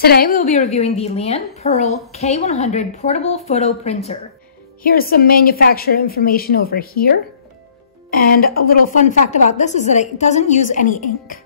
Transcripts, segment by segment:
Today we will be reviewing the Liene Pearl K100 Portable Photo Printer. Here's some manufacturer information over here. And a little fun fact about this is that it doesn't use any ink.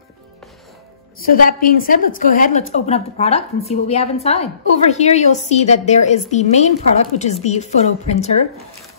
So that being said, let's go ahead, let's open up the product and see what we have inside. Over here, you'll see that there is the main product, which is the photo printer.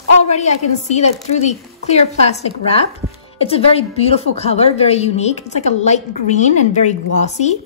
Already I can see that through the clear plastic wrap, it's a very beautiful color, very unique. It's like a light green and very glossy.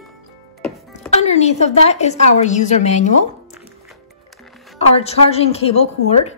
Underneath of that is our user manual, our charging cable cord,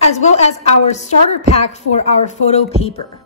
as well as our starter pack for our photo paper.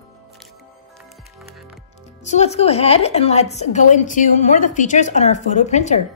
So let's go ahead and let's go into more of the features on our photo printer.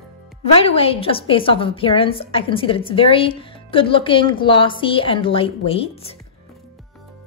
Right away, just based off of appearance, I can see that it's very good looking, glossy, and lightweight.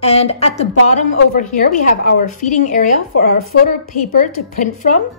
And at the bottom over here, we have our feeding area for our photo paper to print from,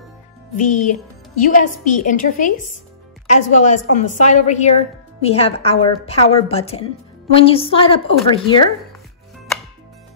the USB interface, as well as on the side over here, we have our power button. When you slide up over here,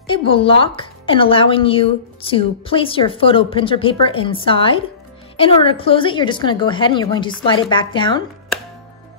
it will lock and allowing you to place your photo printer paper inside. In order to close it, you're just gonna go ahead and you're going to slide it back down.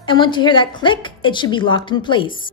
And once you hear that click, it should be locked in place.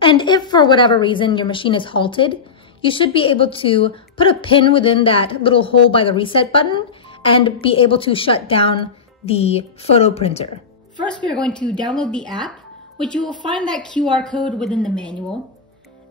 And if for whatever reason your machine is halted, you should be able to put a pin within that little hole by the reset button and be able to shut down the photo printer. First, we are going to download the app, which you will find that QR code within the manual.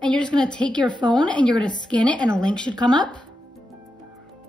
And you're just gonna take your phone and you're gonna scan it and a link should come up.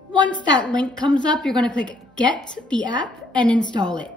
Once that link comes up, you're gonna click get the app and install it.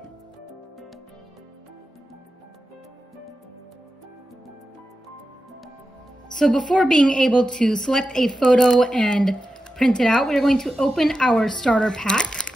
So before being able to select a photo and print it out, we're going to open our starter pack.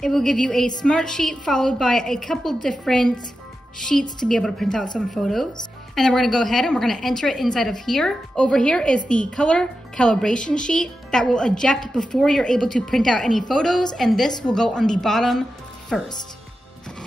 It will give you a smart sheet followed by a couple different sheets to be able to print out some photos. And then we're gonna go ahead and we're gonna enter it inside of here. Over here is the color calibration sheet that will eject before you're able to print out any photos and this will go on the bottom first.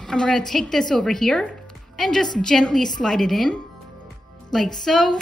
And we're gonna take this over here and just gently slide it in like so.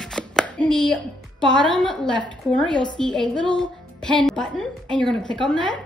In the bottom left corner, you'll see a little pen button and you're gonna click on that.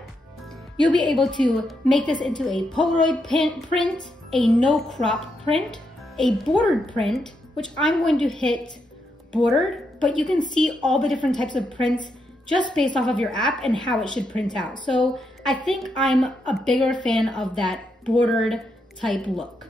You'll be able to make this into a Polaroid print, a no crop print, a bordered print, which I'm going to hit bordered, but you can see all the different types of prints just based off of your app and how it should print out. So I think I'm a bigger fan of that bordered type look.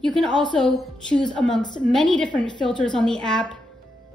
You can also choose amongst many different filters on the app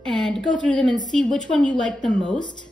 and go through them and see which one you like the most.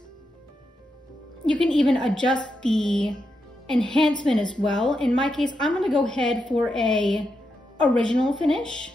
You can even adjust the enhancement as well. In my case, I'm gonna go ahead for a original finish.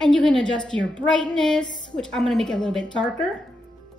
And you can adjust your brightness, which I'm gonna make it a little bit darker.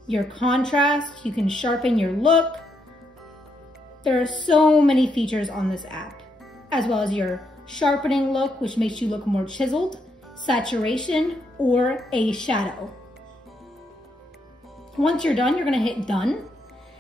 Your contrast, you can sharpen your look. There are so many features on this app, as well as your sharpening look, which makes you look more chiseled, saturation, or a shadow. Once you're done, you're gonna hit done.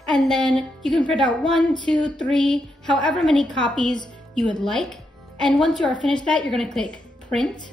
And then you can print out one, two, three, however many copies you would like. And once you are finished that, you're gonna click print.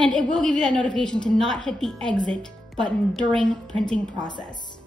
and it will give you that notification to not hit the exit button during printing process.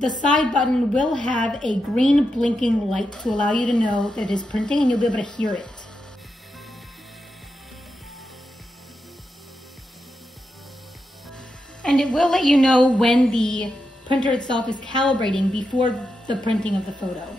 The side button will have a green blinking light to allow you to know that it is printing and you'll be able to hear it. It will let you know when the printer itself is calibrating before the printing of the photo.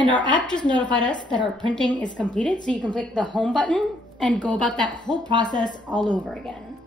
And our app just notified us that our printing is completed. So you can click the home button and go about that whole process all over again.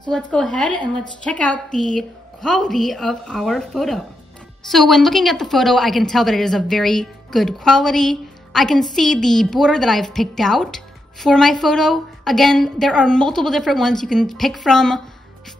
So let's go ahead and let's check out the quality of our photo. So when looking at the photo, I can tell that it is a very good quality. I can see the border that I've picked out for my photo. Again, there are multiple different ones you can pick from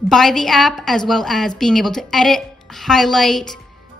by the app, as well as being able to edit, highlight,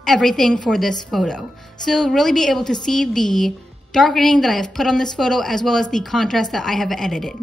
everything for this photo. So you'll really be able to see the darkening that I have put on this photo as well as the contrast that I have edited.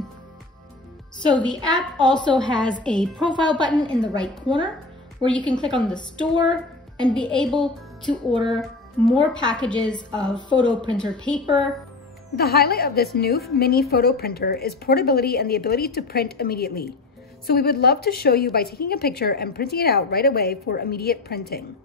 So the app also has a profile button in the right corner where you can click on the store and be able to order more packages of photo printer paper. The highlight of this new mini photo printer is portability and the ability to print immediately. So we would love to show you by taking a picture and printing it out right away for immediate printing.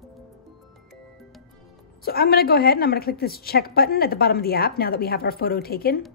So I'm gonna go ahead and I'm gonna click this check button at the bottom of the app now that we have our photo taken.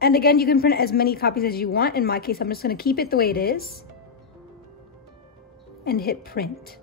And again, you can print as many copies as you want. In my case, I'm just gonna keep it the way it is and hit print.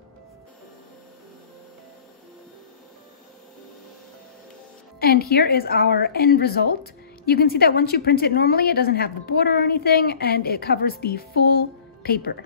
And here is our end result. You can see that once you print it normally, it doesn't have the border or anything and it covers the full paper.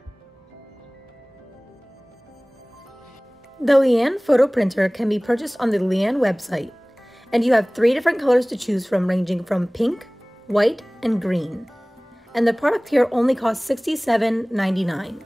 The Liene photo printer can be purchased on the Liene website, and you have three different colors to choose from ranging from pink, white, and green. And the product here only costs $67.99.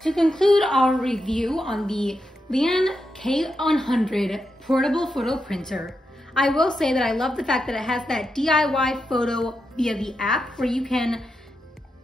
To conclude our review on the Liene K100 portable photo printer, I will say that I love the fact that it has that DIY photo via the app where you can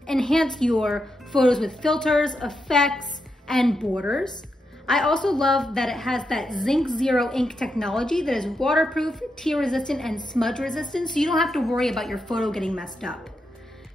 enhance your photos with filters, effects, and borders. I also love that it has that ZINK zero ink technology that is waterproof, tear resistant, and smudge resistant, so you don't have to worry about your photo getting messed up.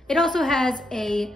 It also has a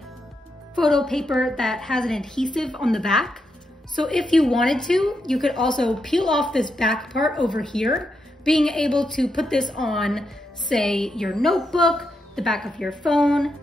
photo paper that has an adhesive on the back. So if you wanted to, you could also peel off this back part over here, being able to put this on, say, your notebook, the back of your phone,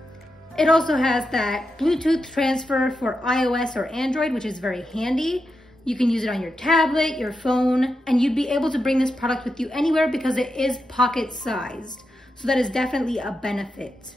it also has that Bluetooth transfer for iOS or Android, which is very handy. You can use it on your tablet, your phone, and you'd be able to bring this product with you anywhere because it is pocket sized. So that is definitely a benefit.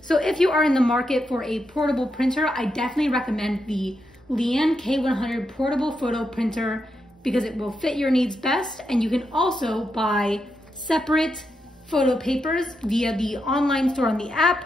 So if you are in the market for a portable printer, I definitely recommend the Liene K100 portable photo printer because it will fit your needs best and you can also buy separate photo papers via the online store on the app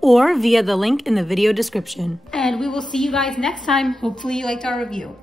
or via the link in the video description. And we will see you guys next time. Hopefully you liked our review.